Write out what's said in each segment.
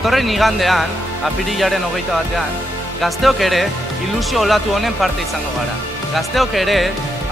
Datorren igandean, apirilaren hogeita batean, gazteok ere ilusio olatu honen parte izango gara. Gazteok ere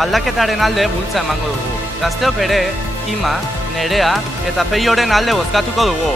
aldaketaren alde bultza emango dugu. Gazteok ere ima, nerea eta peioren alde bozkatuko dugu.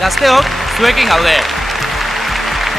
Gazteok zuekin gaude.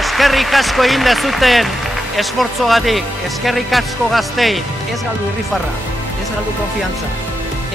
Eskerrik asko egin dezuten esfortzogatik, eskerrik asko gaztei, ez galdu irrifarra, ez galdu konfiantza.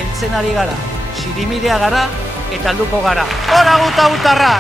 Entzen ari gara, sirimidea gara eta alduko gara. Hora guta gutarra!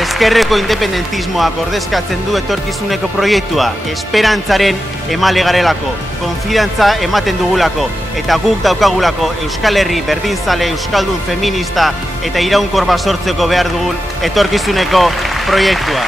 Ezkerreko independentismoak ordezkatzen du etorkizuneko proiektua, esperantzaren emale garelako, konfidantza ematen dugulako, eta guk daukagulako Euskal Herri berdinzale, Euskaldun feminista eta iraunkor basortzeko behar dugun etorkizuneko proiektua.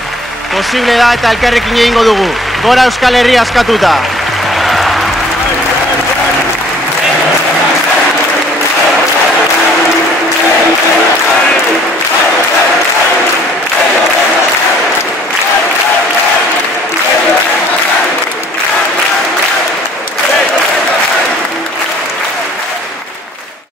Posible da eta elkarrekin egingo dugu. Gora Euskal Herri askatuta!